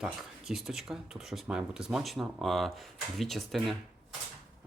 Так, кісточка. Тут щось має бути змочено. Дві частини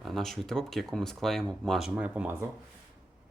е, нашої трубки, яку ми склеїмо, мажемо, я помазав.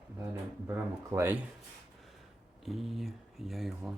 Далі беремо клей і я його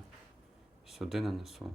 сюди нанесу.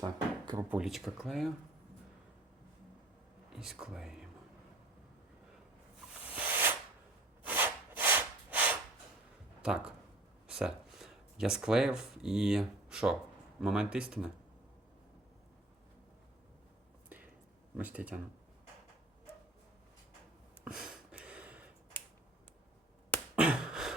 Так, крупулечка клею. І склеїмо. Так, все. Я склеїв і що? Момент істини? Ось Тетяна.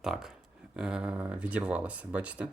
Так, е, відірвалося, бачите?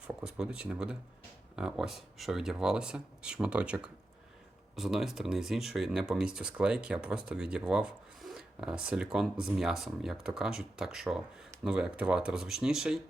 Фокус буде чи не буде? Е, ось, що відірвалося. Шматочок з одної сторони, з іншої, не по місцю склейки, а просто відірвав е, силікон з м'ясом, як то кажуть. Так що новий активатор зручніший,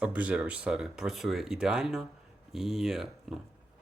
обезжирювач собі працює ідеально і ну,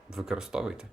використовуйте.